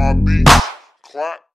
my beats. Clap.